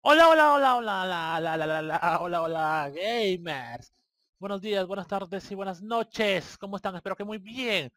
Hola, hola, hola, hola, hola, hola, hola, hola, hola, gamers. Buenos días, buenas tardes y buenas noches. ¿Cómo están? Espero que muy bien.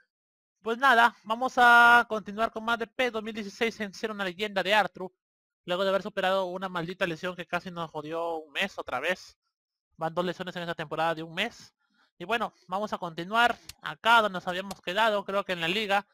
Pues nada, vamos a continuar con más de P 2016 en ser una leyenda de Arthur. Luego de haber superado una maldita lesión que casi nos jodió un mes otra vez. Van dos lesiones en esta temporada de un mes. Y bueno, vamos a continuar acá donde nos habíamos quedado, creo que en la liga.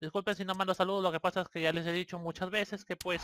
Disculpen si no mando saludos, lo que pasa es que ya les he dicho muchas veces que pues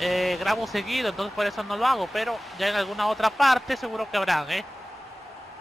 eh, grabo seguido, entonces por eso no lo hago, pero ya en alguna otra parte seguro que habrán, ¿eh?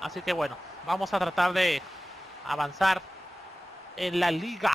Así que bueno, vamos a tratar de avanzar en la liga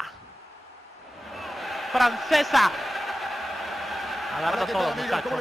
francesa. Agarro todo, muchachos.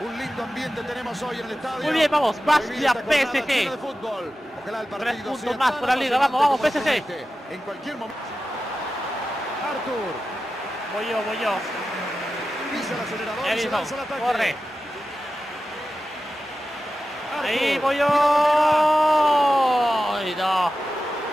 Un lindo ambiente tenemos hoy en el estadio. Muy bien, vamos, Bastia PSG. Tres puntos más por la liga, vamos, vamos, PSG. En cualquier momento. Arthur. Voy yo, voy yo. Pisa el acelerador. Edison, se lanza al ataque. corre. Arthur. Ahí voy yo. Ay, no.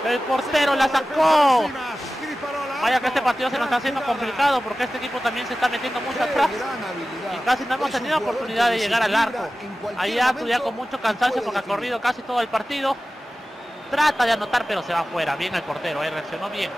El portero la sacó. Vaya que este partido se nos está haciendo complicado porque este equipo también se está metiendo mucho atrás. Y casi no hemos tenido oportunidad de llegar al arco. Ahí Arthur ya con mucho cansancio porque ha corrido casi todo el partido. Trata de anotar pero se va afuera. Bien el portero, eh, reaccionó bien.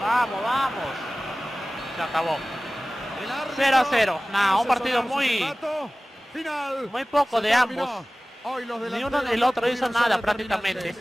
Vamos, vamos. Se acabó. El árbitro 0 a 0. Nah, un partido muy-. Muy poco de ambos. Ni uno ni el otro hizo nada prácticamente.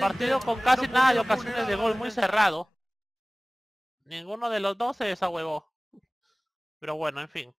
Partido con casi nada de ocasiones de gol muy cerrado. Ninguno de los dos se desahuevó. Pero bueno, en fin.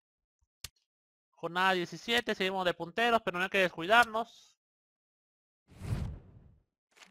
Jornada 17, seguimos de punteros, pero no hay que descuidarnos.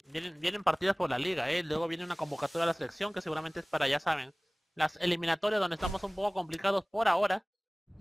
Vienen, vienen partidos por la liga, ¿eh? Luego viene una convocatoria a la selección que seguramente es para, ya saben, las eliminatorias donde estamos un poco complicados por ahora.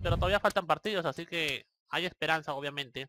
Pero todavía faltan partidos, así que hay esperanza, obviamente.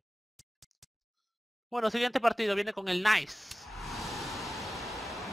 Bueno, siguiente partido viene con el Nice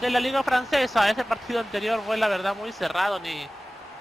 de la liga francesa. Ese partido anterior fue la verdad muy cerrado, ni,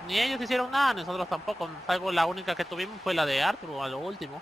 ni ellos hicieron nada, nosotros tampoco, salvo la única que tuvimos fue la de Arthur a lo último.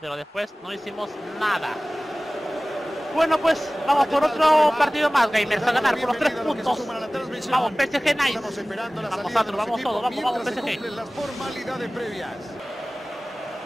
Pero después no hicimos nada. Bueno pues, vamos por otro partido más, gamers, a ganar por los tres puntos. Vamos, PSG Nice. Vamos, los vamos todos, vamos, vamos, PSG.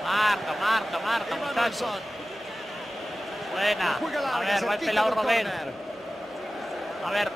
Marca, marca, marca, muchachos. Buena. A ver, va el pelado Robén. A ver,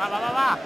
va, va, va, va.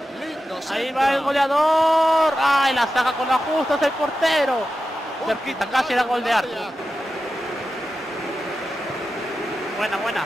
Ahí va el goleador. Ay, la saca con la justa, es el portero. Cerquita, casi era gol de Arthur. Buena, buena.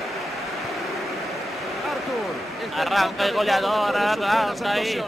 Arthur, Arranca el goleador, arranca ahí.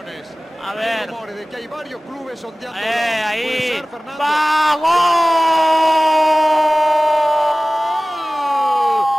A ver. de que hay varios clubes sondeando. Eh, ahí. ¡Va!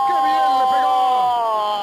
¡Qué bien le pegó!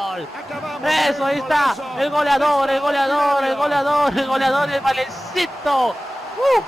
¡Gol! Acabamos Eso, ahí está. El goleador, el goleador, el goleador, el goleador, el valencito. ¡Uh!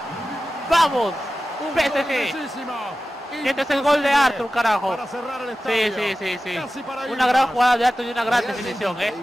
¡Vamos! Un gol PSG. Este es el gol de Arthur, carajo. Para cerrar el Sí, estadio. sí, sí, sí. Para Una gran jugada de Arthur y una gran definición, ¿eh?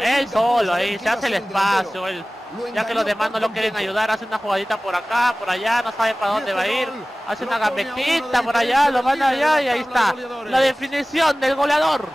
Él solo ahí, se hace el espacio, él, ya que los demás no lo quieren ayudar, hace una jugadita por acá, por allá, no sabe para dónde va a ir, hace una gambetita por allá, lo manda allá y ahí está. La definición del goleador.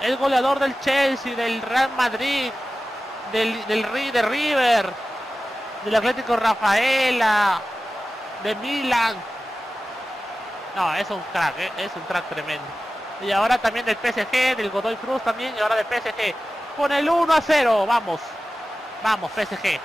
El goleador del Chelsea, del Real Madrid, del, del de River, del Atlético Rafaela, de Milan. No, es un crack, ¿eh? es un crack tremendo. Y ahora también del PSG, del Godoy Cruz también, y ahora del PSG. Con el 1 a 0, vamos. Vamos, PSG.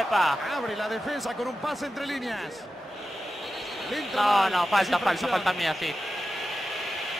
Epa. Abre la defensa con un pase entre líneas. No, no, falta, falta, falta mía, sí.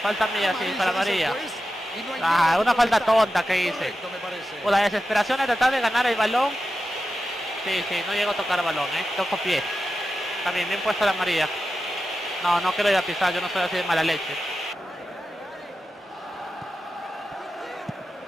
Falta mía, sí, para María. Ah, una falta tonta que hice. Por la desesperación de tratar de ganar el balón. Sí, sí, no llego a tocar el balón, ¿eh? Toco pie. Está bien, puesta la María. No, no quiero ir a pisar, yo no soy así de mala leche.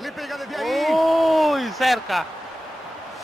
Le pega desde ahí. Uy, cerca.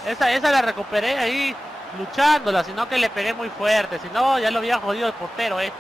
Esa, esa la recuperé ahí luchándola, sino que le pegué muy fuerte. Si no, ya lo había jodido el portero, eh.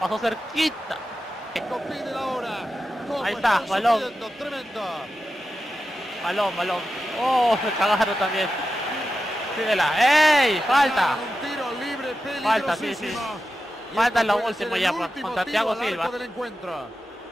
Pasó cerquita. Lo pide la hora. ¿Cómo Ahí está, balón. Balón, balón. Oh, me cagaron también. Síguela. ¡Ey! ¡Falta! Falta, sí, sí. Falta esto lo último ya, contra Thiago Silva. del encuentro.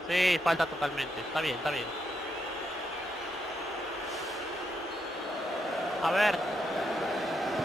Sí, falta totalmente. Está bien, está bien. A ver.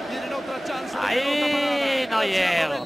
Tienen otra chance. Ahí no llego.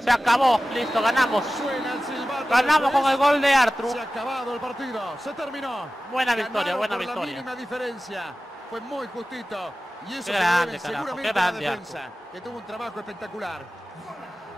Se acabó, listo, ganamos. Ganamos con el gol de Artru. Se ha acabado el partido. Se terminó. Buena victoria, buena por La victoria. mínima diferencia. Fue muy justito. Y eso Qué se grande, debe carajo, seguramente qué a la grande, Artru. defensa, que tuvo un trabajo espectacular.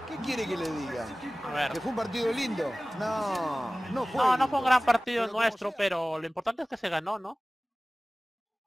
¿Qué quiere que le diga? A ver. ¿Que fue un partido lindo? No, no fue No, no fue un gran partido Pero nuestro, pero lo importante es que se ganó, ¿no?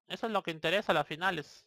Eso es lo que interesa a las finales.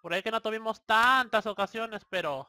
Por ahí que no tuvimos tantas ocasiones, pero...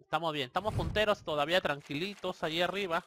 Estamos bien, estamos punteros todavía tranquilitos ahí arriba.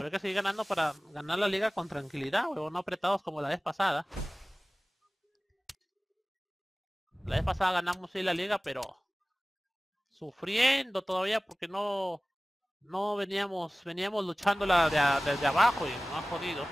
Pero hay que seguir ganando para ganar la liga con tranquilidad, huevón, no apretados como la vez pasada. La vez pasada ganamos sí la liga, pero sufriendo todavía porque no no veníamos veníamos luchando desde abajo y no ha jodido.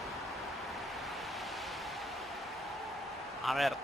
A ver.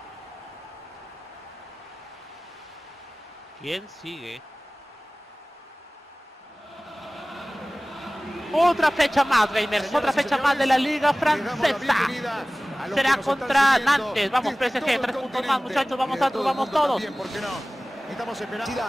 ¿Quién sigue? Otra fecha más, gamers. Otra y fecha más de la Liga Francesa. Será contra Nantes. Vamos, PSG, tres puntos más, muchachos. Vamos, y de Arturo, todo el vamos todos. también, ¿por qué no? Estamos esperando.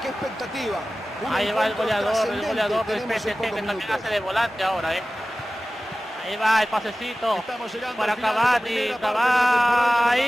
¡Qué expectativa! Ahí va el goleador, el goleador del PSG que también hace de volante ahora, eh. Ahí va el pasecito. Para Cavani, Cavani.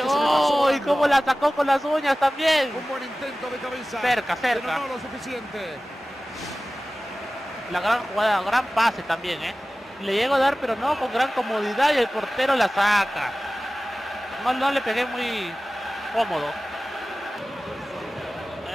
¡Uy! volando. cómo la sacó con las uñas también! Un buen intento de cabeza. Cerca, cerca. Pero no lo suficiente. La gran jugada, gran pase también, eh. Le llego a dar, pero no con gran comodidad y el portero la saca. No, no le pegué muy cómodo.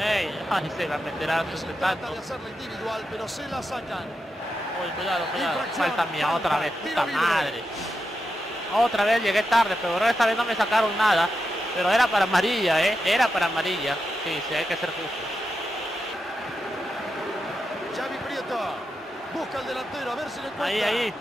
¡Ey! ¡Ay, se la meterá Se tanto! de hacerla individual, pero se la sacan. Uy, cuidado, cuidado. Falta mía, falta, otra vez. Puta madre. Otra vez llegué tarde, pero esta vez no me sacaron nada. Pero era para amarilla, ¿eh? Era para amarilla. Sí, sí, hay que ser justo. Xavi Prieto. Busca al delantero, a ver si le encuentra. Ahí, ahí.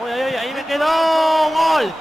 Uy, ahí, ahí, ahí me quedó. ¡Gol!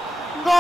¡Gol!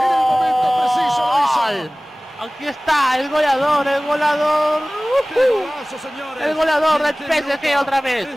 En el momento preciso lo hizo. Aquí está, el goleador, el goleador. ¡Qué golazo, señores! El goleador del ¿En qué PSG otra vez.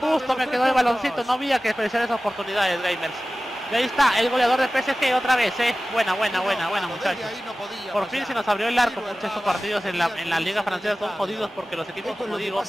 Justo me quedó el baloncito, no había que desperdiciar esas oportunidades, gamers. Y ahí está, el goleador del PSG otra vez, eh. Buena, buena, buena, buena, muchachos. Por fin se nos abrió el arco, estos erraba, partidos en la, en la liga francesa son jodidos porque los equipos, como digo,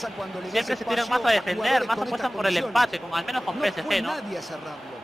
siempre se tiran más a defender, más apuestan por el empate, con, al menos con PSG, ¿no?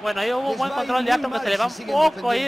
Bueno, ahí hubo un buen control de Arto que se le va un poco ahí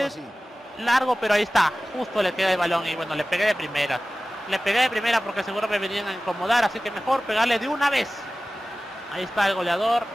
largo, pero ahí está, justo le queda el balón y bueno, le pegué de primera. Le pegué de primera porque seguro me venían a incomodar, así que mejor pegarle de una vez. Ahí está el goleador.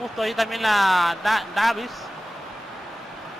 Justo ahí también la Da- Davis.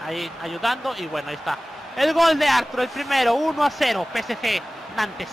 Ahí ayudando y bueno, ahí está. El gol de Arturo, el primero, 1 a 0, PSG, Nantes.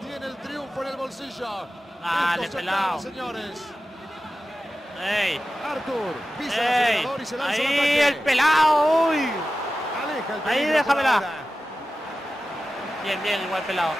Tiene el triunfo en el bolsillo. Dale, acaba, señores. ¡Ey! Artur pisa el ¡Ey! acelerador y se lanza Ahí ataque. el pelado, uy. Aleja el Ahí déjamela. Bien, bien, igual pelado.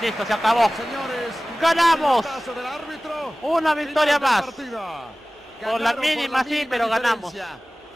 Listo, se acabó. Señores, ¡Ganamos! silbatazo del árbitro. Una victoria más. Por la mínima, sí, mínima pero ganamos.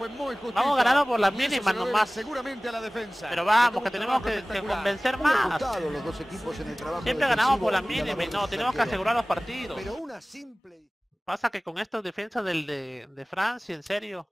Fue muy. Vamos ganando por la Y eso mínima se lo debe nomás. Seguramente a la defensa. Pero vamos, que tenemos que, convencer más. ajustados los dos equipos en el trabajo Siempre ganamos por la defensivo y mínima y labor no, tenemos que asegurar los partidos. Pero una simple... Pasa que con estas defensas del de, de Francia, en serio,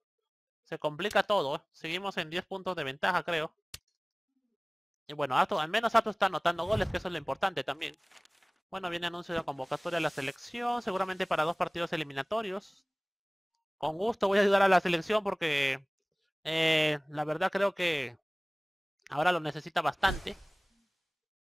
se complica todo. ¿eh? Seguimos en 10 puntos de ventaja, creo. Y bueno, Ato- al menos Ato está anotando goles, que eso es lo importante también. Bueno, viene anuncio de convocatoria a la selección, seguramente para dos partidos eliminatorios. Con gusto voy a ayudar a la selección porque eh, la verdad creo que ahora lo necesita bastante.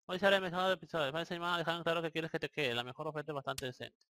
Hoy hará mencionado el episodio. Parece llamada dejar claro que quieres que te quede. La mejor oferta es bastante decente.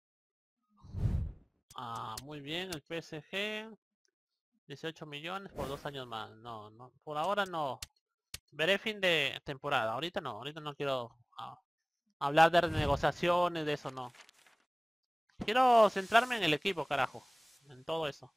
Ah, muy bien, el PSG. 18 millones por dos años más. No, no, por ahora no. Veré fin de temporada. Ahorita no, ahorita no quiero ah, hablar de negociaciones, de eso no. Quiero centrarme en el equipo, carajo. En todo eso.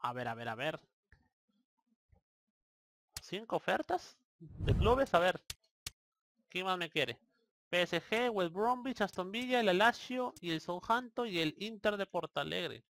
A ver, a ver, a ver. ¿Cinco ofertas? ¿De clubes? A ver. ¿Quién más me quiere? PSG, West Bromwich, Aston Villa, el Lazio y el Southampton y el Inter de Portalegre.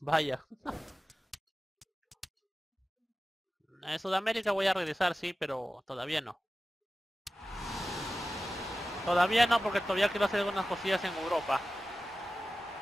Vaya. En Sudamérica voy a regresar, sí, pero todavía no. Todavía no, porque todavía quiero hacer algunas cosillas en Europa.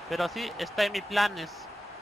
Pero sí, está en mi planes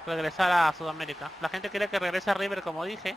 regresar a Sudamérica. La gente quiere que regrese a River, como dije.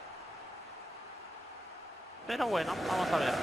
Pero bueno, vamos a ver.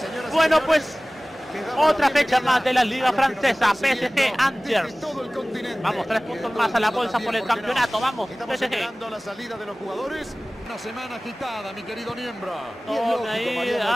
Señoras Bueno, señores, pues otra fecha más de la Liga a Francesa, PSG Angers. desde todo el continente. Vamos, tres puntos más a la bolsa por el campeonato, vamos, Estamos PSG. esperando la salida de los jugadores. Una semana agitada, mi querido Tome lógico, ahí, Mariano,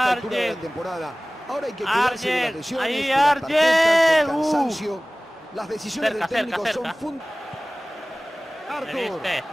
Ahora hay que cuidarse de las lesiones, ahí, de las Arjen. tarjetas, del Uh. cansancio. Las decisiones Cerca, del técnico cerca, son cerca. fun- ¿Me Arthur, viste?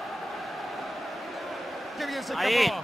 qué bien se Ahí. escapó.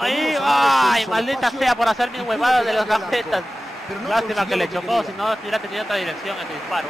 Ahí, ay, maldita sea por hacerme y huevada pudo de las gambetas. Pero no Lástima que le chocó, si no hubiera tenido otra dirección ese disparo.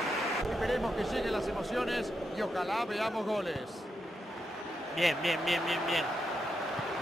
Esperemos que lleguen las emociones y ojalá veamos goles. Bien, bien, bien, bien, bien.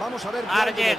Vamos a ver Arjen.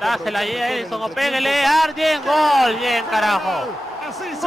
Dásela a Edison o pégale, Arjen, gol, bien carajo. Así se hace.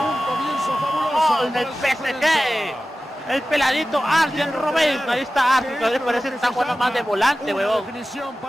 Un ¡Gol! comienzo fabuloso. ¡Gol del PSG! El peladito Arjen Robben, ahí está Arjen, que parece que está jugando más de volante, huevón.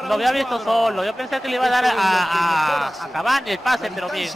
Lo había visto solo, yo pensé que le iba a dar a, a, a Cavani el pase, pero bien.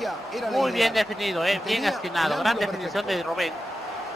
Muy bien definido, eh, bien esquinado, gran definición de Robben.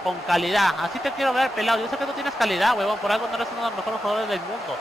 Con calidad, así te quiero ver pelado, yo sé que tú tienes calidad, huevón, por algo no eres uno de los mejores jugadores del mundo.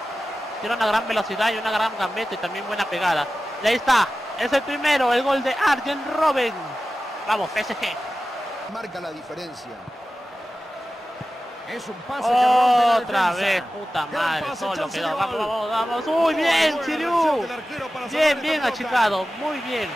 Tiene una gran velocidad y una gran gambeta y también buena pegada. Y ahí está, es el primero, el gol de Arjen Robben. Vamos, PSG. Marca la diferencia. Es un pase Otra vez, puta madre, pase, solo quedó. Vamos, vamos, vamos. Uy, Muy bien, salvar Bien, bien achicado, muy bien.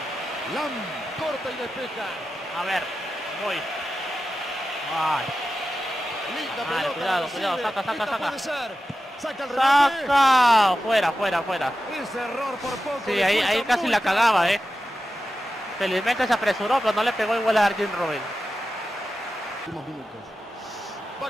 Lam corta y despeja. A ver, voy. Ay, Linda Madre, pelota, cuidado, cuidado, saca, saca, Esta saca. Saca el remate. saca. Fuera, fuera, fuera. Ese error por poco. Sí, ahí, ahí casi la cagaba, eh. Felizmente se apresuró, pero no le pegó igual a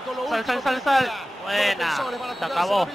con lo Sal, sal, sal, sal. Buena. Se acabó.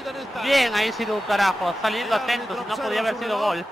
Bien ahí Siru, carajo. Saliendo El atento, si árbitro no podía haber sido gol.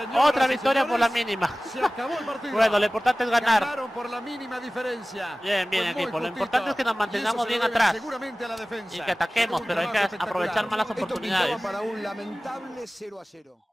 Señoras Otra victoria por la mínima. Se acabó el partido. Bueno, lo importante es ganar. Ganaron por la mínima diferencia. Bien, bien, equipo. Lo importante es que nos mantengamos bien atrás. Seguramente a la defensa. Y que ataquemos, pero hay que aprovechar espectacular. más las Esto oportunidades. para un lamentable 0 a 0.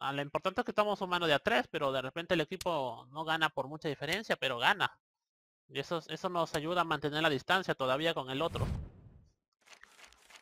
Ah, lo importante es que estamos sumando de a tres, pero de repente el equipo no gana por mucha diferencia, pero gana. Y eso, eso nos ayuda a mantener la distancia todavía con el otro.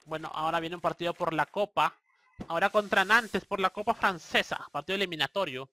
Bueno, ahora viene un partido por la Copa. Ahora contra Nantes por la Copa Francesa. Partido eliminatorio.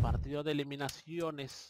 Partido de eliminaciones.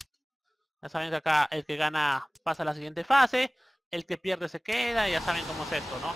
Ya saben que acá el que gana pasa a la siguiente fase. El que pierde se queda. y Ya saben cómo es esto, ¿no?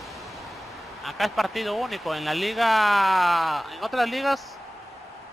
Acá es partido único. En la liga... En otras ligas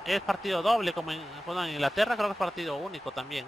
es partido doble. Como en, bueno, en Inglaterra creo que es partido único también.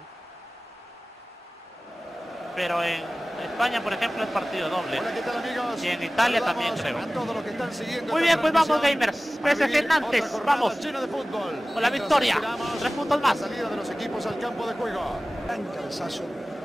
Pero en España, por ejemplo, es partido doble. Hola, ¿qué tal, amigos? Y en Italia también, creo. A todos los que están siguiendo Muy bien, pues vamos gamers. PSG Nantes, vamos. llena de fútbol. Con la victoria. Tres puntos más. La salida de los equipos al campo de juego. Gran cabezazo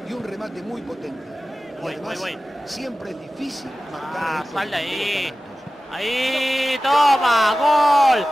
y un remate muy potente. Y Voy, además, voy, voy. siempre es difícil marcar Ah, sal de ahí. Ahí, toma, gol.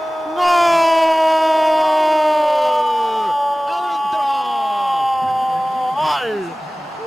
Gol.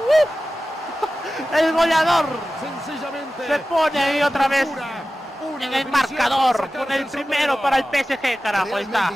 ¡Uh! El goleador Sencillamente. se pone ahí otra vez en el marcador con el primero para el PSG, carajo, ahí está.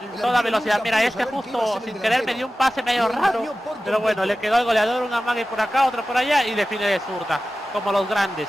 En toda velocidad. Mira, este justo sin querer me dio un pase medio raro. Pero bueno, le quedó al goleador una mague por acá, otra por allá y define de zurda, como los grandes.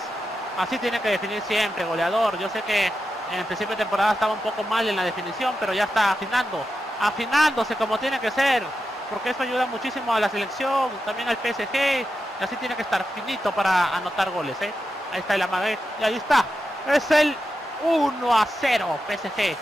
Así tiene que definir siempre, goleador. Yo sé que en el principio de temporada estaba un poco mal en la definición, pero ya está afinando, afinándose como tiene que ser, porque eso ayuda muchísimo a la selección, también al PSG, así tiene que estar finito para anotar goles, ¿eh? Ahí está el amague, y ahí está, es el 1 a 0 PSG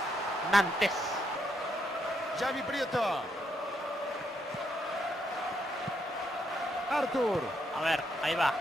Nantes. Xavi Prieto. Arthur. A ver, ahí va.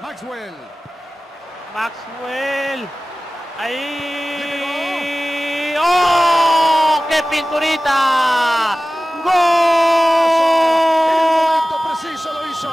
Maxwell. Maxwell. Ahí. ¡Oh! ¡Qué pinturita! En el momento ¡Gol! preciso lo hizo.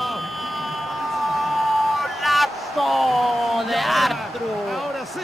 ¡Golazo de Artru! Ahora sí.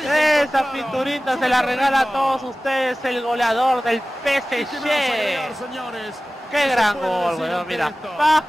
Encontraron. pinturita se la regala a todos ustedes, el goleador del ¿Qué más agregar, PSG. ¡Qué gran gol, weón! Mira, pa,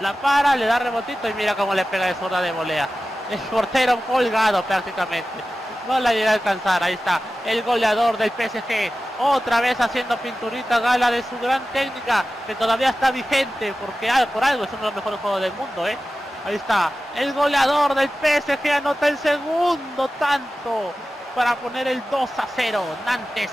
la para, le da rebotito y mira cómo le pega de zurda de volea. El portero colgado prácticamente. No la irá a alcanzar. Ahí está. El goleador del PSG. Otra vez haciendo pinturita gala de su gran técnica. Que todavía está vigente. Porque ah, por algo es uno de los mejores juegos del mundo, ¿eh? Ahí está. El goleador del PSG anota el segundo tanto. Para poner el 2 a 0. Nantes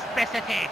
PSG.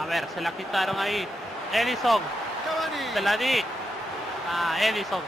A ver, se la quitaron ahí. Edison. Cavani. Se la di. Ah, Edison.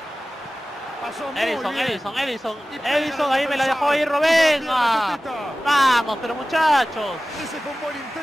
Pasó muy Edison, bien. Edison, Edison. Edison, ahí me la dejó ahí Robén. Ah. Vamos, pero muchachos.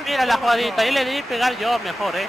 Mira la jugadita. Ahí le di pegar yo mejor, eh.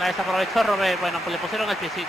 La desaprovechó Robén. Bueno, pues le pusieron el piecito.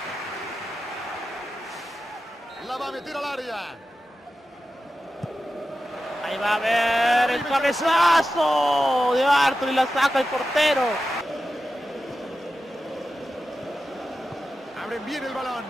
La va a meter al área. Ahí va a ver el cabezazo de Arthur y la saca el portero. Abren bien el balón.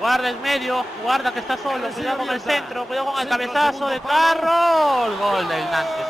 Guarda el medio, guarda que está solo, cuidado con el centro, cuidado con el cabezazo de. Carroll. Gol del Nantes.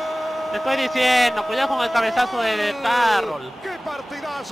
Te estoy diciendo, cuidado con el cabezazo de, de Carroll.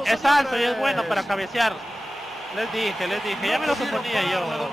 Es alto y es bueno para cabecear. Les dije, les dije, ya me lo suponía yo.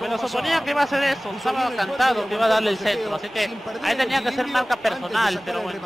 Me lo suponía que iba a hacer eso, estaba cantado que iba a darle el centro, así que ahí tenía que ser marca personal, pero bueno.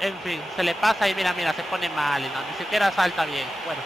En fin, se le pasa y mira, mira, se pone mal no, ni siquiera salta bien. Bueno,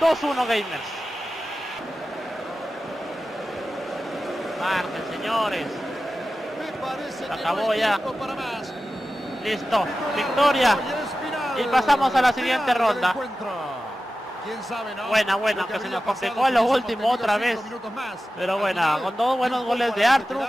2-1 Gamers. Marquen, señores. Se acabó ya. Listo, victoria. Y pasamos a la siguiente ronda. Encuentro. ¿Quién sabe, no? Buena, buena, que se nos complicó a lo si hubiésemos último tenido otra vez. Pero buena, con dos buenos no goles de Arturo.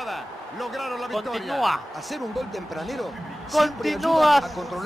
Lograron la victoria. Continúa. Hacer un gol tempranero. Continúa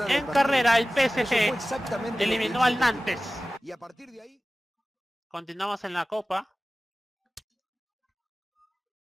en carrera el PSG. Eliminó al Nantes. Y a partir de ahí, Continuamos en la copa.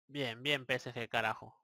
Bien, bien PSG, carajo.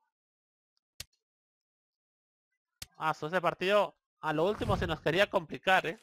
Ah, ese partido a lo último se nos quería complicar, ¿eh?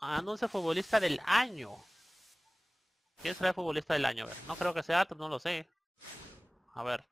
Anuncio futbolista del año. ¿Quién será el futbolista del año? A ver, no creo que sea no lo sé. A ver.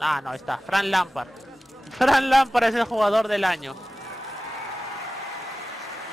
Ah, no, ahí está. Fran Lampard. Fran Lampard es el jugador del año.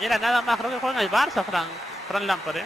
Mira, nada más, creo que juega en el Barça, Fran. Fran Lampard, ¿eh?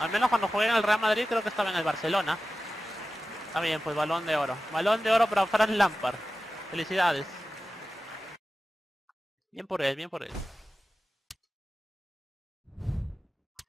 Al menos cuando jugué en el Real Madrid creo que estaba en el Barcelona. Está bien, pues balón de oro. Balón de oro para Fran Lampard. Felicidades. Bien por él, bien por él.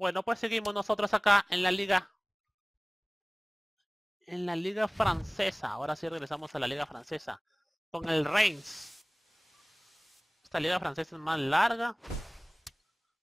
Bueno, pues seguimos nosotros acá en la liga. En la liga francesa. Ahora sí regresamos a la liga francesa. Con el Reims. Esta liga francesa es más larga.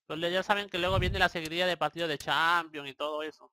Pero ya saben que luego viene la seguidilla de partidos de Champions y todo eso.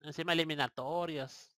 Encima eliminatorias.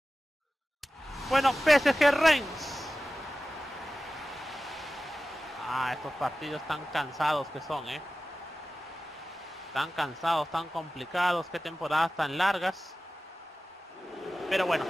Bueno, PSG Reims. Ah, estos partidos tan cansados que son, ¿eh? Tan cansados, tan complicados, qué temporadas tan largas. Pero bueno.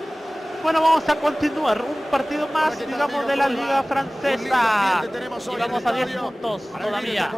Bueno, vamos a continuar. Un partido más, Hola, ¿qué tal, digamos, de la ¿Cómo le Liga Francesa. Llegamos a 10 estadio puntos todavía.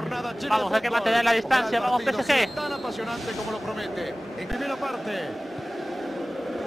Vamos, hay que mantener la distancia. Vamos, PSG. tan apasionante como lo promete. En primera parte,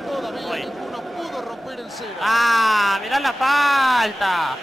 todavía ninguno pudo romper el cero. Ah, mira la falta.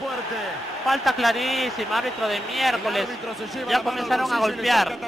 Fuerte. Falta clarísima, árbitro de miércoles. árbitro Ya comenzaron a golpear.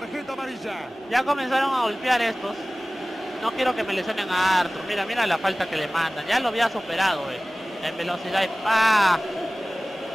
Ya comenzaron a golpear estos. No quiero que me lesionen a Arthur. Mira, mira la falta que le mandan. Ya lo había superado, eh. En velocidad y ¡pa!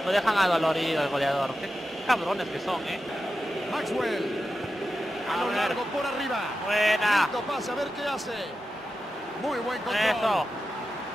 Lo dejan adolorido el goleador. Qué cabrones que son, eh. Maxwell. A A lo largo por arriba. Buena. Pase, a ver qué hace. Muy buen control. Eso.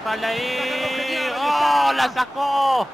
Sale ahí. ¡Oh! La sacó.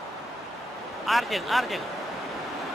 Arjen, Arjen.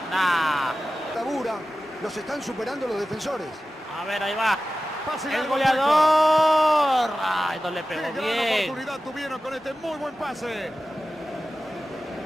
Nah. Tabura, los están superando los defensores. A ver, ahí va. Pase El goleador. Ay, no le Qué pegó gran bien. oportunidad tuvieron con este muy buen pase.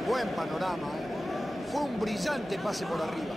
Buen panorama, ¿eh? Fue un brillante pase por arriba.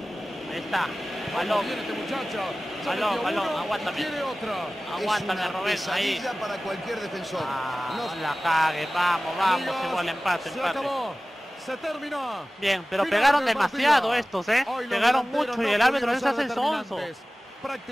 Ahí está. ¿Cómo Balón. viene este muchacho? Balón, balón, uno, aguántame. Otro. Aguántame, Robén. Ahí. para cualquier defensor. Ah, No- la cague, vamos, vamos, Amigos, igual empate, Se empate. acabó. Se terminó. Bien, pero Final pegaron demasiado estos, eh. Pegaron mucho y no el árbitro se hace el sonso.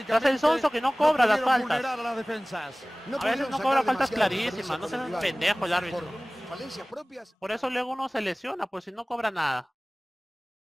Se hace el sonso que no cobra las pudieron faltas. a las defensas. no A veces no cobra faltas clarísimas, no seas rival. pendejo el árbitro. Por propias, Por eso luego uno se lesiona, pues si no cobra nada.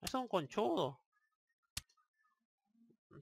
Es un conchudo.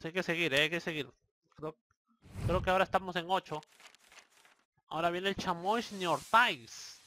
Hay que seguir, eh, hay que seguir. Creo, creo que ahora estamos en 8. Ahora viene el Chamois New York Times.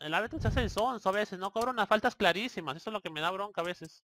El árbitro se hace el sonso a veces, no cobra unas faltas clarísimas, eso es lo que me da bronca a veces.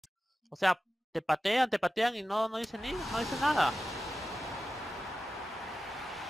O sea, te patean, te patean y no, no dice ni, no dice nada.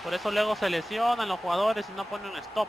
Por eso luego se lesionan los jugadores y no ponen un stop.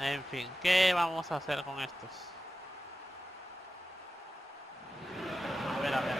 En fin, ¿qué vamos a hacer con estos? A ver, a ver.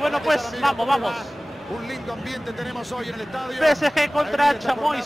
Bueno, ¿Qué tal, pues vamos, ¿Cómo vamos. Un lindo ambiente tenemos hoy en el estadio. PSG contra Chamois.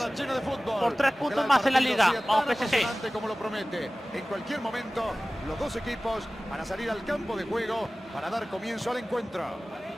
Por tres puntos más en la liga. Vamos, PSG. como lo promete. En cualquier momento, los dos equipos van a salir al campo de juego para dar comienzo al encuentro.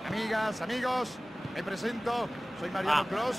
Amigas, amigos, me presento. Soy Mariano Ah. Clos.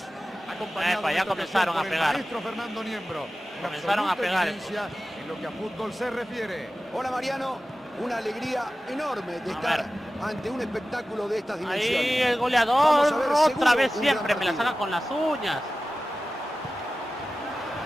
Acompañado Epa, ya comenzaron a pegar. Maestro Fernando Niembro. Comenzaron a pegar En lo que a fútbol se refiere. Hola Mariano, una alegría enorme de estar ante un espectáculo de estas dimensiones. Ahí el goleador ver, otra vez siempre me la saca con las uñas.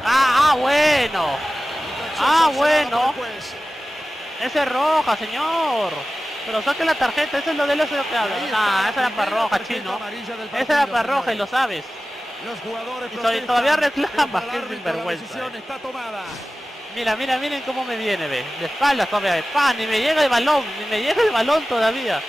Ah, ah, bueno. Ah, bueno. Pues, Ese es roja, señor. Pero saque la tarjeta, eso es lo de los que está Nah, esa era para roja, chino. Esa era para roja y lo sabes. Los jugadores Y todavía reclama, qué sinvergüenza, La decisión eh. está tomada. Mira, mira, miren cómo me viene, ve. De espaldas todavía. Pa, ni me llega el balón, ni me llega el balón todavía.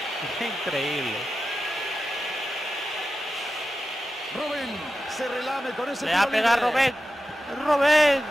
Increíble. Rubén se relame con ese Le va a pegar libre. Robén. Robén.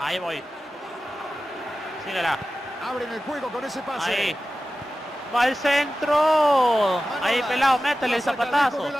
Ahí voy. Síguela. Abren el juego con ese pase. Ahí. Va el centro. Ahí pelado, métele el zapatazo.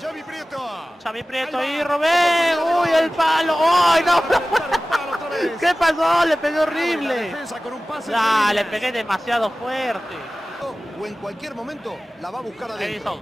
Xavi Prieto. Xavi Prieto y. Robén. Uy, el palo. ¡Ay, no! ¿Qué pasó? Le pegué la horrible. entre le pegué demasiado fuerte. O en cualquier momento la va a buscar adentro. Edison.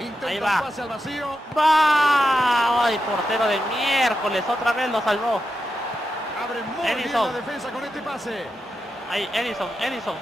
Intenta Ahí va. pase al vacío. ¡Va! ¡Ay, portero de miércoles! Otra vez lo salvó. Abre muy bien Edison. la defensa con este pase. Ahí, Edison, Edison.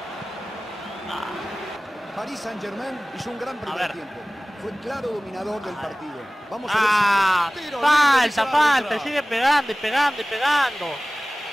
Ah, Paris Saint Germain hizo un gran primer tiempo. Fue claro dominador del partido. Vamos a Ah, falta, falta, sigue pegando y pegando y pegando.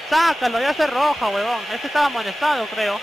Sácalo, ya se roja, huevón. Este estaba amonestado, creo.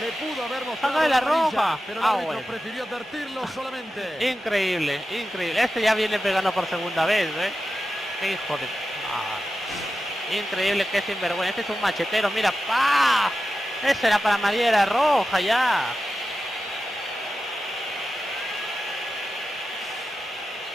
Le pudo haber mostrado Sácale la roja. Pero el Ah, árbitro bueno. prefirió advertirlo solamente. Increíble, increíble. Este ya viene pegando por segunda vez, ¿eh? Qué hijo de... Ah. Increíble que sinvergüenza. Este es un machetero, mira, pa. Ese era para María era roja ya.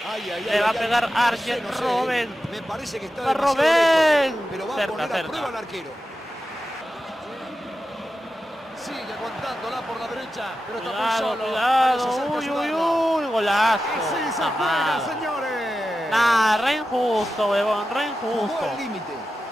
Ay, ay, Le va a pegar no Arjen sé, no sé, Robben. Me parece que está Robben. lejos, pero va a poner a prueba al arquero. Sigue aguantándola por la derecha, pero está muy Cuidado, solo. cuidado. Uy, uy, uy, golazo. Así se juega, señores. Nah, re injusto, huevón, re injusto.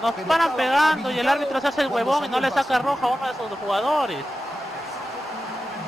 Nos paran pegando y el árbitro se hace el huevón y no le el saca roja a uno de sus jugadores.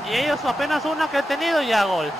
Y ellos apenas una que he tenido y ya gol.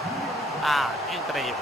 Ah, increíble.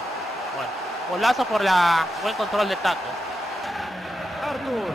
Golazo por la buen control de taco. Artur.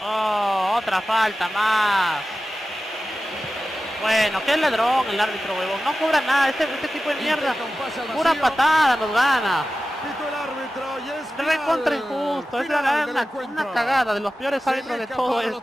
Oh, otra falta más. Bueno, qué ladrón el árbitro, huevón. No cobra nada. Este, este tipo de mierda. Pura patada nos gana. Pitó el árbitro y es Re final. contra injusto. Es una, cagada de los peores árbitros de todo esto.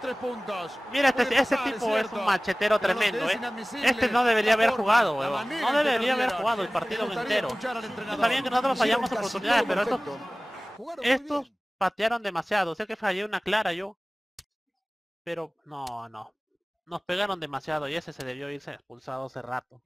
Mira, este, este pasar, tipo es un machetero tremendo, ¿eh? Este no debería haber jugado, No debería haber jugado el partido Me gustaría entero. Está bien que nosotros fallamos oportunidades, pero estos, estos patearon demasiado. Sé que fallé una clara yo. Pero no, no. Nos pegaron demasiado y ese se debió irse expulsado hace rato.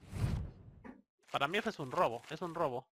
Para mí es un robo, es un robo.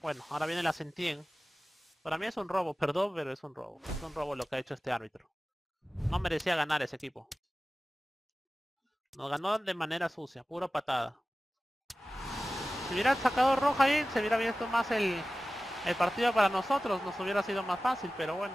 Bueno, ahora viene la Sentien. Para mí es un robo, perdón, pero es un robo. Es un robo lo que ha hecho este árbitro. No merecía ganar ese equipo. Nos ganó de manera sucia, pura patada. Si hubieran sacado roja ahí, se hubiera visto más el, el partido para nosotros. Nos hubiera sido más fácil, pero bueno.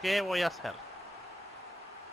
¿Qué voy a hacer?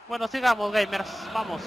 Bueno, sigamos, gamers. Vamos.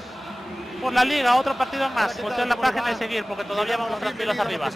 Por la liga, otro partido más. Volteo la ¿Cómo les página y seguir, porque todavía vamos bienvenida a arriba.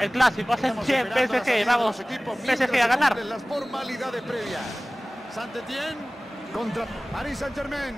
El clásico, hacen Estamos 100 esperando la PSG, vamos. PSG a ganar. Las formalidades previas. Saint-Étienne contra Paris Saint-Germain.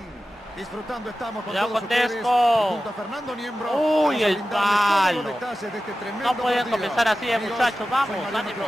Disfrutando estamos con todos ustedes. Junto a Fernando Niembro. Uy, el palo. este No pueden comenzar así, eh, muchachos, vamos, ánimo.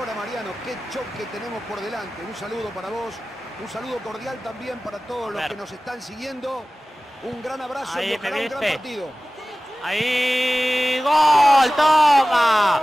Hola Mariano, qué choque tenemos por delante. Un saludo para vos, Un saludo cordial también para todos los que nos están siguiendo. Un gran abrazo Ahí y me un gran partido. Ahí, gol, toma,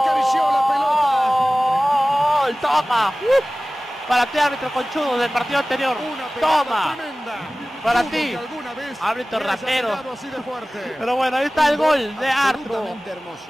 Acarició la pelota. gol, toma. Uh, para ti, árbitro conchudo del partido anterior. Toma. tremenda. Para ti. Árbitro ratero. Pero bueno, ahí está el gol de Arturo.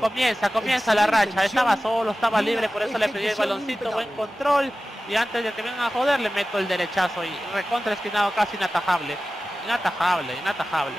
Comienza, comienza la racha. Estaba solo, estaba libre, por eso le pedí el baloncito, buen control. Y antes de que vengan a joder, le meto el derechazo y recontra esquinado casi inatajable. Inatajable, inatajable.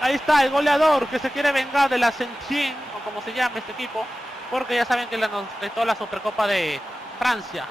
Ahí está el goleador que se quiere vengar de la Sentien, o como se llama este equipo, porque ya saben que le nos quitó la Supercopa de Francia.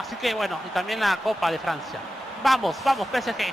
Así que bueno, y también la Copa de Francia. Vamos, vamos, PSG.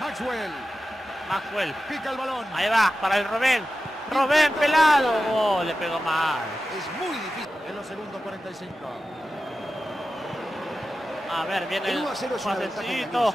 Maxwell Maxwell. pica el balón. Ahí va, para el Robén. Robén pelado. Oh, le pegó mal. Es muy difícil. En los segundos 45. A ver, viene El el 1 a 0 es una ventaja pasecito.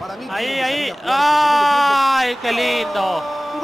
Para mí Ahí, ahí. ¡Ay, qué lindo!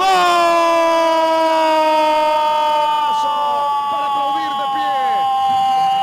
Para aplaudir de pie.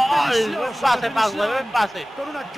¡Gol! Deliciosa Buen pase, buen pase.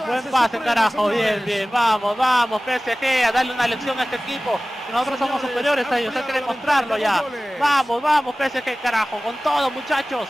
Buen pase, carajo. Bien, bien. Vamos, vamos, PSG, a darle una lección a este equipo. Nosotros somos superiores a ellos, hay que demostrarlo ya. Vamos, vamos, PSG, carajo. Con todo, muchachos.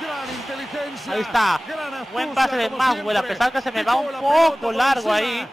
Gran inteligencia. Ahí está. astucia, Buen pase de Maxwell, a pesar que se me va un poco largo ahí.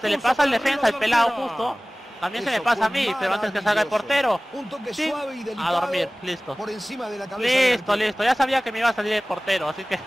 Se le pasa al defensa, el pelado justo. También se me pasa a mí, pero antes que salga el portero. Un toque Sí, suave y a dormir, listo. Por encima de la cabeza. Listo, listo. Ya sabía que me iba a salir el portero, así que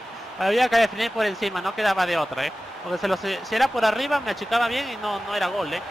había que definir por encima, no quedaba de otra, ¿eh? Porque se lo- si era por arriba me achicaba bien y no, no era gol, ¿eh?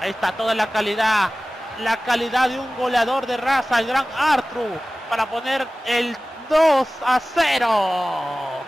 Ahí está toda la calidad, la calidad de un goleador de raza, el gran Artru, para poner el 2 a 0.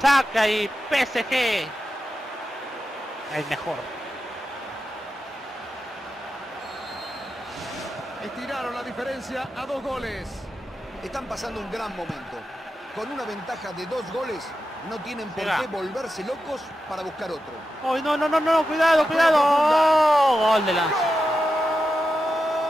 Chaca y PSG. El mejor. Estiraron la diferencia a dos goles. Están pasando un gran momento. Con una ventaja de dos goles, no tienen por qué volverse locos para buscar otro. ¡Ay, no, no, no, no! ¡Cuidado, cuidado! ¡Oh! Gol de la...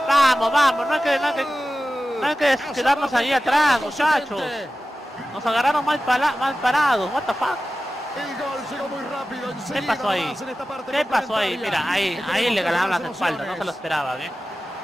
Vamos, vamos, no hay que, no hay que, no hay que quedarnos ahí atrás, muchachos. Nos agarraron mal, pala- mal parados, what the fuck. El gol llegó muy rápido. ¿Qué pasó ahí? nomás en esta parte ¿Qué pasó ahí? Mira, ahí, ahí le ganaron las espaldas, no se lo esperaban, ¿eh?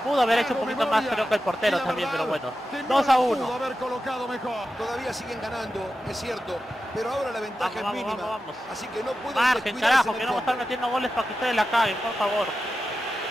Pudo haber hecho un poquito más creo que el portero también, pero bueno. que no 2 a lo 1. pudo haber colocado mejor. Todavía siguen ganando, es cierto, pero ahora la ventaja Vamos, es vamos, mínima. vamos. Así que no pueden descuidarse carajo, que no vamos a estar metiendo goles para que ustedes la caguen, por favor.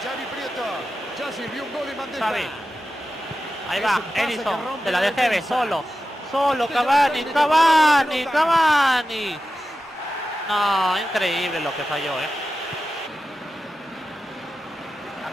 Xavi Prieto. Ya sirvió un gol en bandeja. Xavi. Ahí va, Edison, de la DGB, solo. Solo, Cavani, Cavani. Cavani. No, increíble lo que falló, eh.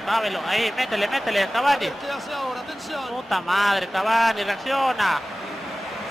Acábelo, ahí, métele, métele, A Cavani. ver qué hace ahora. Atención. Puta madre, Cavani, reacciona.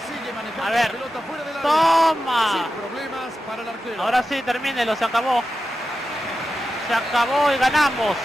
Sigue manejando A ver. la pelota fuera del área. Toma. Sin problemas para el arquero. Ahora sí, termínelo, se acabó. Se acabó y ganamos.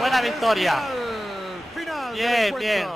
Buena victoria. Final, final del Bien, bien.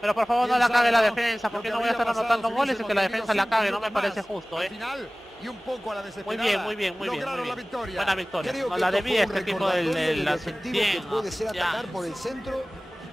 Pero por favor no la cague la defensa, porque que no voy a estar anotando goles y que la defensa la cague, no me parece justo, eh. final, y un poco a la Muy desesperada. bien, muy bien, muy bien. Lograron Muy la victoria. Buena victoria. Creo No que la un este equipo del, del efectivo que puede ser ya. atacar por el centro.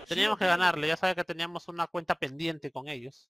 Teníamos que ganarle, ya sabe que teníamos una cuenta pendiente con ellos.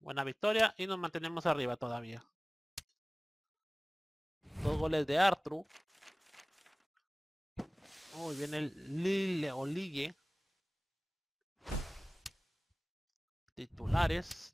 Buena victoria y nos mantenemos arriba todavía. Dos goles de Artru. Muy bien el Lille o Ligue. Titulares.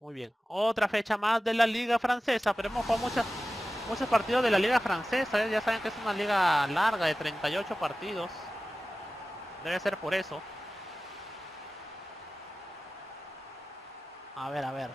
Muy bien. Otra fecha más de la liga francesa, pero hemos jugado muchas muchos partidos de la liga francesa, ¿eh? ya saben que es una liga larga de 38 partidos. Debe ser por eso. A ver, a ver.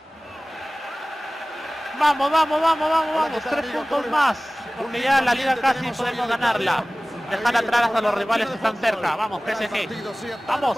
Vamos, vamos, vamos, vamos, vamos. ¿qué tal, Tres puntos más. Porque ya la liga casi podemos ganarla. Dejar atrás a los rivales que están cerca. Vamos, PSG. Vamos.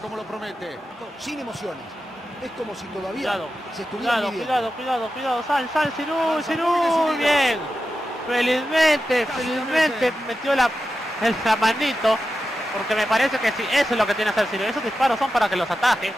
como lo promete. Sin emociones. Es como si todavía Cuidado, se estuvieran cuidado, midiendo. cuidado, cuidado, cuidado. Sal, sal, Sinú, Sinú. Bien. Felizmente, felizmente metió la, el manito. Porque me parece que sí, eso es lo que tiene que hacer Sinú. Esos disparos son para que los ataje.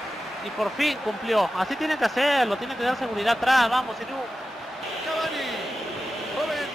Y por fin cumplió. Así tiene que hacerlo, tiene que dar seguridad atrás. Vamos, Sinú. Cavani. Robin.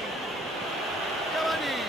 Cavani.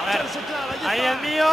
A ver, ahí el mío,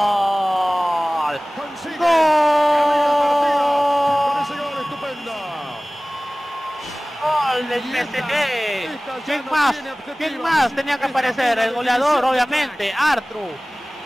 gol. Consigue ¡Gol! abrir el partido con ese gol estupendo. Gol del Y esta- PSG. esta ya ¿Quién no más? ¿Quién más tenía que aparecer? El goleador, obviamente. Artru.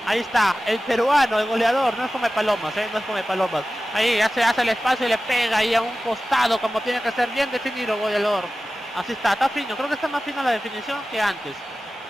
Ahí está, el peruano, el goleador. No es come palomas, ¿eh? No es come palomas. Ahí hace, hace el espacio y le pega ahí a un costado como tiene que ser bien definido goleador. Así está, está fino. Creo que está más fina la definición que antes.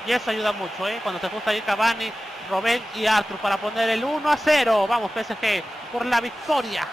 Y eso ayuda mucho, ¿eh? Cuando se ajusta ahí Cavani, Robén y Artru para poner el 1 a 0. Vamos, PSG, por la victoria.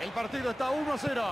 El partido está 1 a 0.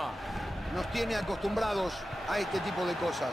Nos tiene acostumbrados a este tipo de cosas.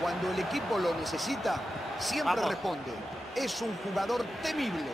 Cuando el equipo lo necesita, siempre Vamos. responde. Es un jugador temible.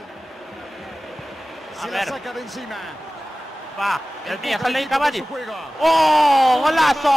A Se la saca de encima. Va, el mío, ahí equipo por Cavani. ¡Oh! Una ¡Golazo!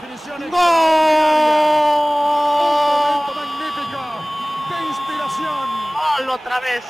definición ¡Gol! Magnífico. ¡Qué inspiración! ¡Gol otra vez!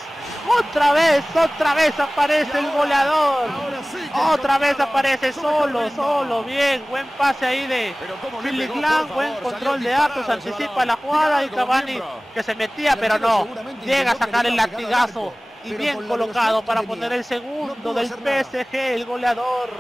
¡Otra vez! ¡Otra vez aparece el goleador! ahora Otra vez aparece solo, solo, bien, buen pase ahí de Philip Lang, buen control de Atos, anticipa la jugada y Cavani que se metía, pero no, llega a sacar el latigazo y bien colocado para poner el segundo del. PSG, el goleador.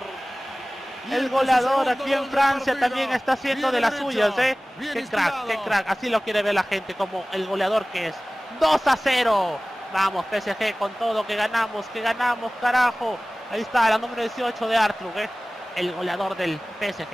El goleador aquí en Francia también está haciendo de las suyas, ¿eh? Qué crack, qué crack. Así lo quiere ver la gente como el goleador que es. 2 a 0. Vamos, PSG con todo, que ganamos, que ganamos, carajo. Ahí está, la número 18 de Arthur, ¿eh? El goleador del PSG.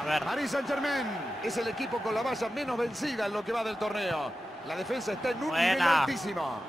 A ver, Paris Saint Germain es el equipo con la valla menos vencida en lo que va del torneo. La defensa está en un nivel altísimo.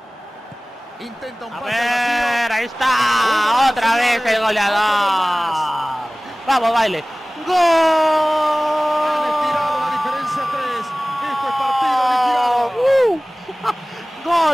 Intenta un a pase ver, vacío. ahí está. Otra vez el goleador. Vamos, baile. ¡Gol! Han estirado la diferencia a tres. Esto es partido liquidado. ¡Uh!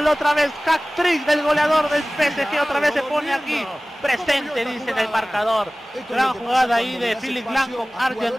Gol otra vez, hack trick del goleador del PSG, otra vez se pone aquí presente, dice en el marcador. Gran jugada ahí de Philip a Arjen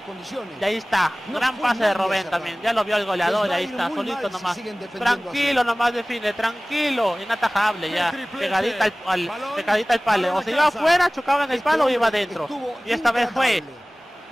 condiciones. Y ahí está, gran pase de hacia también, ya lo vio el goleador, ahí está, solito nomás. Tranquilo nomás define, tranquilo, inatajable ya, pegadita al, al- pegadita al palo. O se iba afuera, chocaba en el palo o iba adentro. Y esta vez fue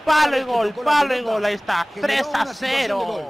palo y gol, palo y gol, ahí está, generó 3 a una situación de 0. gol.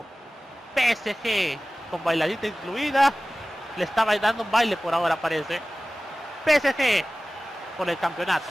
PSG, con bailadita incluida, le estaba dando un baile por ahora parece. PSG, por el campeonato.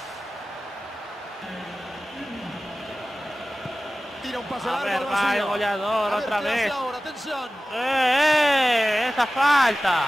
Tira un pase A ver, va el goleador A ver otra vez. ahora, atención. ¡Eh, eh! Esa falta.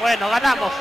Bueno, ganamos.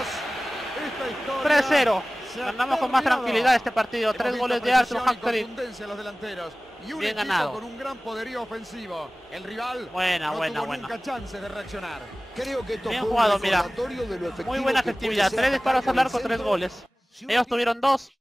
Esta historia 3-0. se ha Ganamos con más tranquilidad este partido. Hemos Tres goles de Arthur en los delanteros. Y un Bien ganado. con un gran poderío ofensivo. El rival Buena, no buena, tuvo buena. nunca chance de reaccionar. Creo que esto Bien fue jugado, mira. de Muy buena efectividad. Tres disparos al arco, tres goles. Ellos tuvieron dos,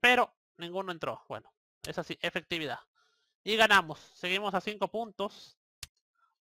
pero ninguno entró. Bueno, es así, efectividad. Y ganamos. Seguimos a cinco puntos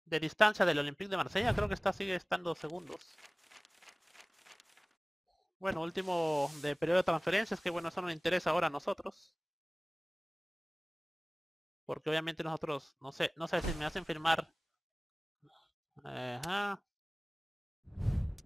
de distancia del Olympique de Marsella. Creo que está sigue estando segundos. Bueno, último de periodo de transferencias, que bueno, eso nos interesa ahora a nosotros. Porque obviamente nosotros, no sé, no sé si me hacen firmar. Ajá.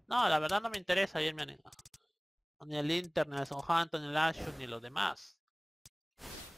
No, la verdad no me interesa irme a ni, el Inter, ni el Southampton, ni el Ashton, ni los demás.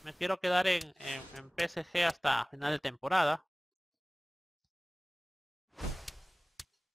Me quiero quedar en, en, PSG hasta final de temporada.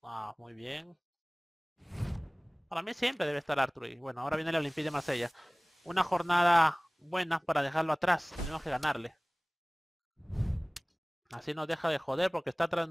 Ah, muy bien. Para mí siempre debe estar Arthur. Y bueno, ahora viene el Olympique de Marsella. Una jornada buena para dejarlo atrás. Tenemos que ganarle. Así nos deja de joder porque está atrás,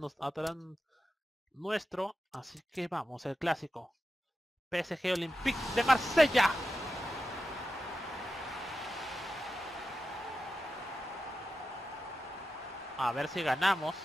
nuestro. Así que vamos, el clásico. PSG Olympique de Marsella. A ver si ganamos.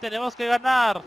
Tenemos que ganar.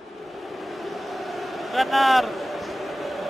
Ganar.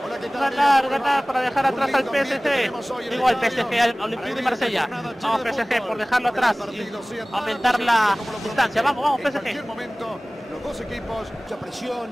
Hola, ¿qué tal, Ganar, ganar para dejar atrás al PSG. Digo al. PSG, al Olympique de Marsella. Vamos PSG por dejarlo atrás y aumentar la distancia. Vamos, vamos En PSG. cualquier momento, los dos equipos mucha presión,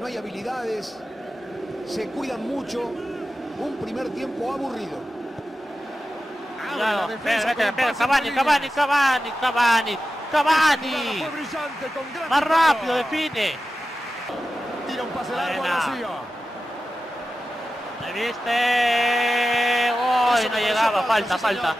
no hay habilidades, se cuidan mucho, un primer tiempo aburrido. defensa espera, espera, Cavani, Cavani. Cavani, Cavani, Cavani. Más rápido, define. Tira un pase largo. ¿Me viste? Uy, no llegaba. Falta, falta.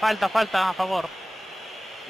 Falta, falta a favor.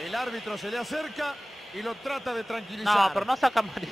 El árbitro se le acerca y lo trata de tranquilizar. No, pero no sacan María.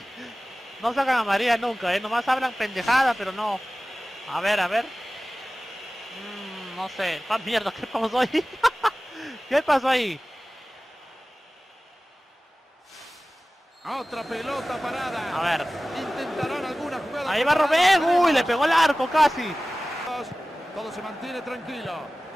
No sacan a María nunca, ¿eh? Nomás hablan pendejada, pero no. A ver, a ver. Mm, no sé. Ah, mierda, ¿qué pasó ahí? ¿Qué pasó ahí? Otra pelota parada. A ver. Intentarán alguna jugada. Ahí va Robén. Uy, le pegó el arco casi. Todo se mantiene tranquilo.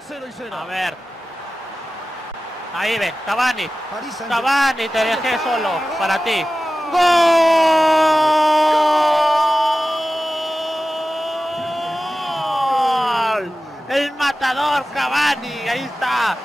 0 y 0. A ver. Ahí ve, Saint- Cavani, te dejé solo para ti. ¡Gol! El matador Cavani, ahí está.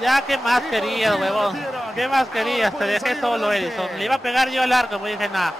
Ya qué más querías, huevón. ¿Qué más querías? Te dejé solo Edison. Le iba a pegar yo al arco, me dije nada.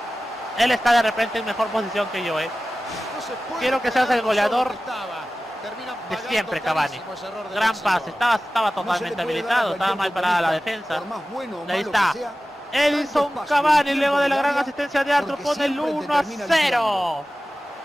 Él está de repente en mejor posición que yo, eh. Quiero que seas el goleador De siempre Cavani. Gran pase, estaba, estaba totalmente habilitado, estaba mal parada la defensa. ahí está. Edison Cavani luego de la gran asistencia de Arthur pone el siempre te 1 a termina 0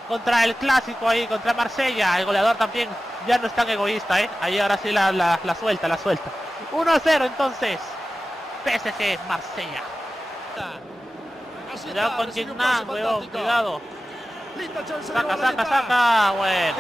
contra el clásico ahí, contra Marsella. El goleador también ya no es tan egoísta, ¿eh? Ahí ahora sí la, la, la suelta, la suelta. 1 a 0 entonces. PSG Marsella. Cuidado con pase weón, cuidado. Saca, saca, saca. Bueno.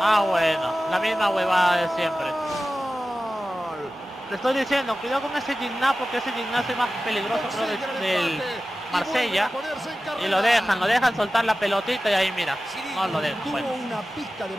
Ah, bueno. La misma huevada de siempre. Le estoy diciendo, cuidado con ese Gignac porque ese Gignac es más peligroso creo del, el del Marsella. Y lo dejan, lo dejan soltar la pelotita y ahí mira. No lo dejan. Tuvo Bueno.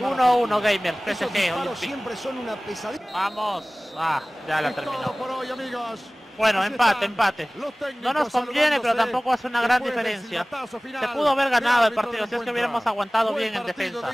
1-1 fortuna. Gamers, PSG. Vamos. Ah, ya la terminó. Bueno, empate, empate. No nos conviene, pero tampoco hace una gran diferencia. Se pudo haber ganado el partido si es que hubiéramos aguantado bien en defensa.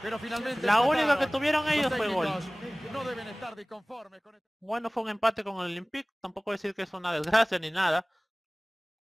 pero finalmente La única que tuvieron Los ellos fue gol. técnicos No deben estar disconformes con esto. Bueno, fue un empate con el Olympique. Tampoco decir que es una desgracia ni nada.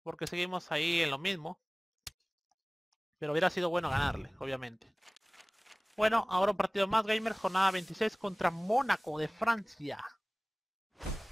Porque seguimos ahí en lo mismo. Pero hubiera sido bueno ganarle, obviamente. Bueno, ahora un partido más, Gamers. Jornada 26 contra Mónaco de Francia.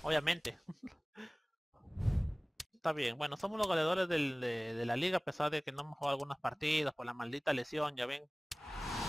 Obviamente. Está bien. Bueno, somos los goleadores de la liga a pesar de que no hemos jugado algunos partidos por la maldita lesión, ya ven.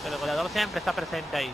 Pero el goleador siempre está presente ahí.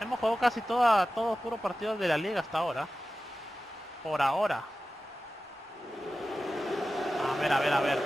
Hemos jugado casi toda, todos puros partidos de la liga hasta ahora. Por ahora. A ver, a ver, a ver.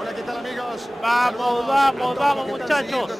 Hola, ¿qué tal amigos? Vamos, Saludos vamos, vamos, muchachos.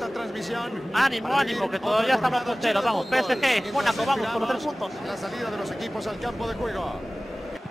Ánimo, ánimo, que todavía estamos punteros. Vamos. PSG, Mónaco, vamos por los tres puntos. La salida de los equipos al campo de juego.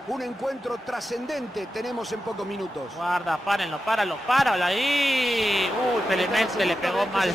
Un encuentro trascendente tenemos en pocos minutos. Guarda, párenlo, páralo, páralo ahí. Uy, felizmente le pegó mal.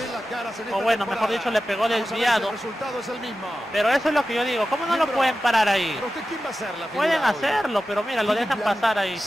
O bueno, mejor dicho, le pegó desviado. El resultado es el mismo. Pero eso es lo que yo digo. ¿Cómo no lo pueden parar ahí? Pero usted, ¿quién va a ser la Pueden hacerlo, pero mira, lo dejan pasar ahí.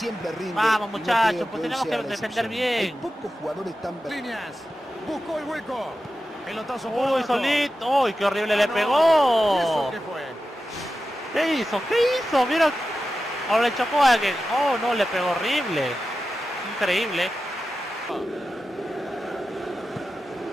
Vamos, muchachos, pues tenemos que defender bien. Pocos jugadores tan Líneas. Buscó el hueco. Pelotazo Uy, solito. Uy, qué horrible le Ah, no. pegó. ¿Qué hizo? ¿Qué hizo? Mira. Ahora le chocó a alguien. Oh, no, le pegó horrible. Increíble.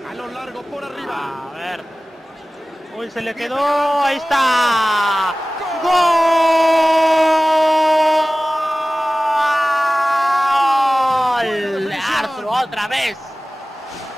A lo largo por arriba. A ver. Uy, se le quedó. Ahí está. ¡Gol! Arthur, otra vez.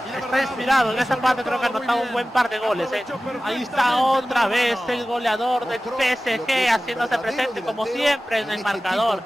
Y la Está verdad, inspirado. En esa parte creo que ha anotado un buen par de goles. ¿eh? Ahí está otra vez el goleador del PSG haciéndose presente como siempre en el este marcador.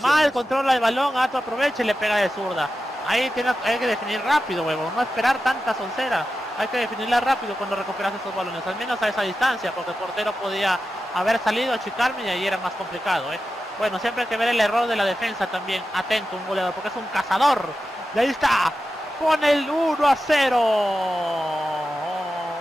Mal controla el balón, Arthur aprovecha y le pega de zurda. Ahí tiene, hay que definir rápido, huevón. No esperar tanta soncera. Hay que definirla rápido cuando recuperas esos balones. Al menos a esa distancia, porque el portero podía haber salido a achicarme y ahí era más complicado, ¿eh? Bueno, siempre hay que ver el error de la defensa también. Atento, un goleador, porque es un cazador. Y ahí está. Pone el 1 a 0. Oh,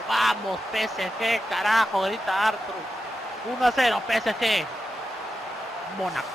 vamos, PSG, carajo, grita Arthur. 1 a 0, PSG. Mónaco.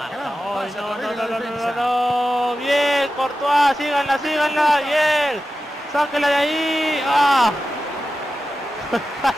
Ay, no, no, no, no, no. Bien, Courtois, síganla, síganla. Bien. Sáquela de ahí. Ah.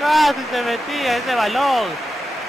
casi se metía ese balón.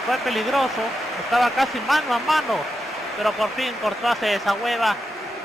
Fue peligroso. Estaba casi mano a mano. Pero por fin Courtois se desahueva.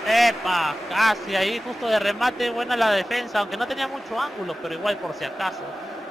Epa, casi ahí justo de remate. Buena la defensa. Aunque no tenía mucho ángulo, pero igual por si acaso.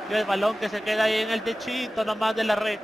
Y el balón que se queda ahí en el techito nomás de la red.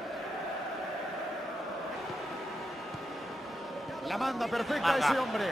La manda perfecta Acá. ese hombre.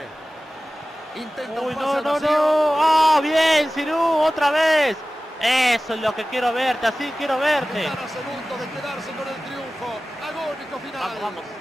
Intenta Uy, un pase no, no, vacío. no. ¡Ah, bien, Sirú! ¡Otra vez! Eso es lo que quiero verte, así quiero verte. Segundos de quedarse con el triunfo. Agónico final. Vamos, vamos.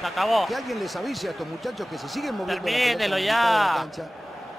Se acabó. Que alguien les avise a estos muchachos que se siguen moviendo Termínelo ya. la cancha,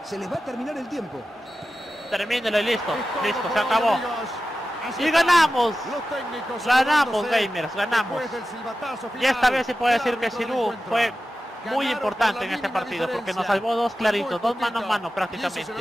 se les va a terminar el tiempo. Termínelo y listo. Listo, se acabó. Y ganamos. Ganamos, gamers, ganamos. Y esta vez se puede decir que Sirú fue muy importante por en este partido porque nos salvó dos claritos, dos mano a mano prácticamente.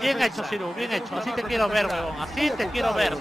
Bien hecho, Sirú, bien hecho. Así te quiero ver, huevón. Así te quiero ver.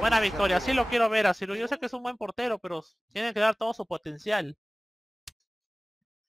Buena victoria, así lo quiero ver a Sirú. Yo sé que es un buen portero, pero tiene que dar todo su potencial.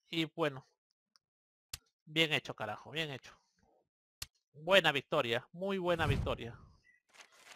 Y bueno. Bien hecho, carajo, bien hecho. Buena victoria, muy buena victoria.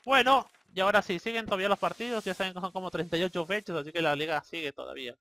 Bueno, y ahora sí, siguen todavía los partidos, ya saben que son como 38 fechas, así que la liga sigue todavía.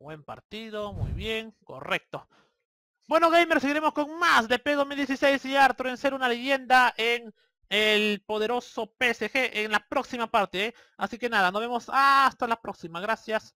Buen partido, muy bien, correcto. Bueno gamers, seguiremos con más de P2016 y Arthur en ser una leyenda en el poderoso PSG en la próxima parte. ¿eh? Así que nada, nos vemos hasta la próxima. Gracias.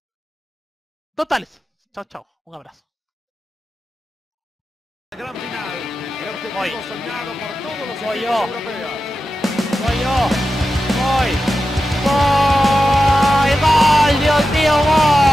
Totales. Chao, chao. Un abrazo. Gran final. El Voy. soñado por todos los Voy equipos yo. europeos. Voy yo. Voy. Voy. Dios mío.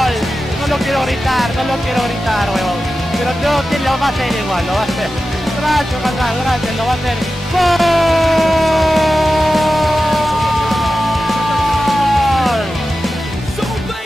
Lo quiero gritar, no lo quiero gritar, huevón. Pero creo que lo va a hacer igual, lo va a hacer. Gracias, Gonzalo, gracias, lo va a hacer.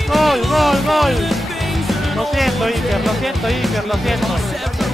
¡Gol! ¡Gol, gol, gol! Lo siento, Iker, lo siento, Iker, lo siento.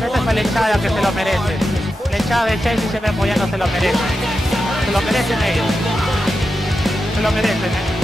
Esta es la lechada que se lo merece. La echada de Chelsea siempre apoyando se lo merece. Se lo merecen ellos. Se lo merecen, ¿eh?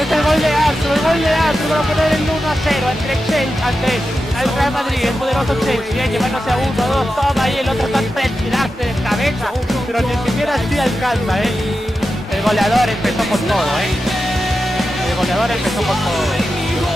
Es el gol de Astro, el gol de Astro para poner el 1 a 0 entre Chelsea, ante el Real Madrid, el poderoso Chelsea, ¿eh? llevándose a 1, 2, toma ahí, el otro está para tirarse de cabeza, pero ni siquiera así alcanza, ¿eh? El goleador empezó con todo, ¿eh? El goleador empezó con todo.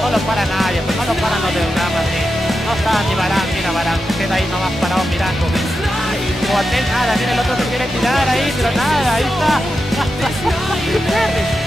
No lo para nadie, pues no lo paran los del Real Madrid. No está ni Barán, mira Barán, se queda ahí nomás parado mirando. Boateng nada, mira el otro se quiere tirar ahí, pero nada, ahí está.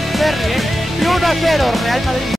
Ferri, Ferri, ¿eh? Y 1 a 0, Real Madrid.